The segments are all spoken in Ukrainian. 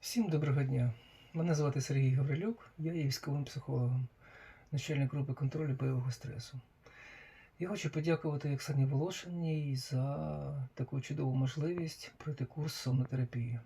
Всім доброго дня. Мене звати Сергій Гаврилюк, я є військовим психологом, начальник групи контролю бойового стресу. Я хочу подякувати Оксані Волошиній за таку чудову можливість пройти курс сомнотерапії.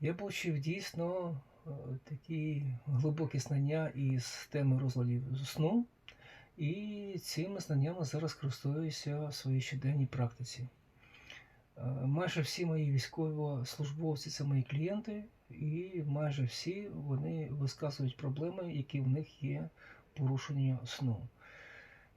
Я бачив дійсно е, такі глибокі знання із теми розладів сну, і цими знаннями зараз користуюся в своїй щоденній практиці. Е, Майже всі мої військовослужбовці це мої клієнти, і майже всі вони висказують проблеми, які в них є порушення сну.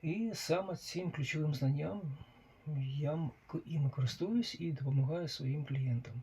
І саме цим ключовим знанням я м- к- іми користуюсь і допомагаю своїм клієнтам.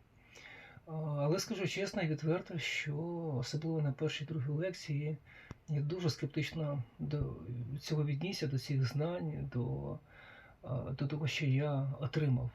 Але скажу чесно і відверто, що особливо на першій другій лекції я дуже скептично до цього віднісся, до цих знань, до, до того, що я отримав.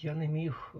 Я не міг е,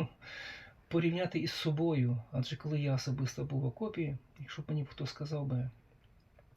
порівняти із собою, адже коли я особисто був в окопі, якщо б мені хто сказав би,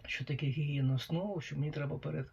що таке гігієна сну, що мені треба перед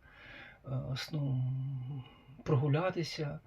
е, сном прогулятися, е,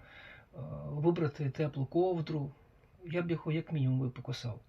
вибрати теплу ковдру, я б його як мінімум би покосав.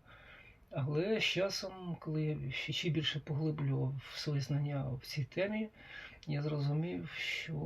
Але з часом, коли я ще більше поглиблював свої знання в цій темі, я зрозумів, що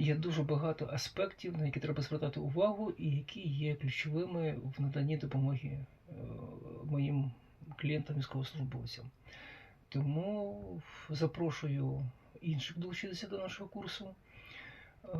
є дуже багато аспектів, на які треба звертати увагу, і які є ключовими в наданні допомоги е, моїм клієнтам військовослужбовцям. Тому запрошую інших долучитися до нашого курсу. Е,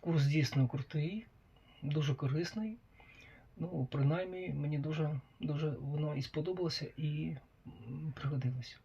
Курс дійсно крутий, дуже корисний. Ну, принаймні, мені дуже, дуже воно і сподобалося, і пригодилося.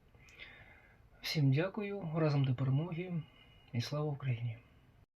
Всім дякую, разом до перемоги і слава Україні!